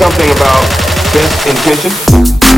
something about best intentions.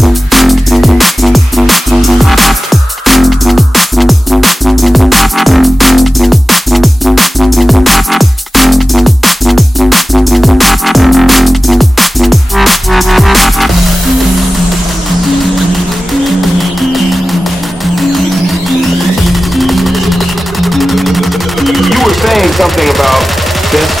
Best.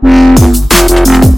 You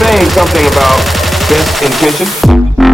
saying something about best intention.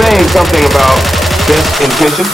saying something about best intention?